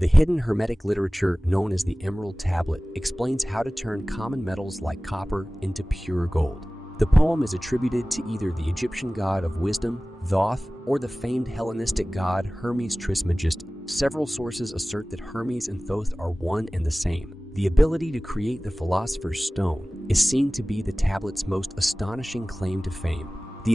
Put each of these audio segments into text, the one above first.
The hidden Hermetic literature known as the Emerald Tablet explains how to turn common metals like copper into pure gold. The poem is attributed to either the Egyptian god of wisdom, Thoth, or the famed Hellenistic god Hermes Trismegistus. Several sources assert that Hermes and Thoth are one and the same. The ability to create the Philosopher's Stone is seen to be the tablet's most astonishing claim to fame. The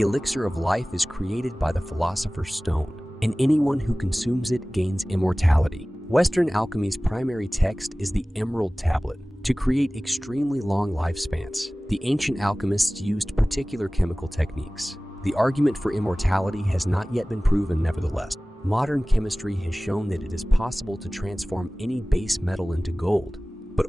elixir of life is created by the Philosopher's Stone, and anyone who consumes it gains immortality. Western alchemy's primary text is the Emerald Tablet. To create extremely long lifespans, the ancient alchemists used particular chemical techniques. The argument for immortality has not yet been proven, nevertheless. Modern chemistry has shown that it is possible to transform any base metal into gold, but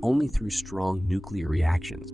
only through strong nuclear reactions.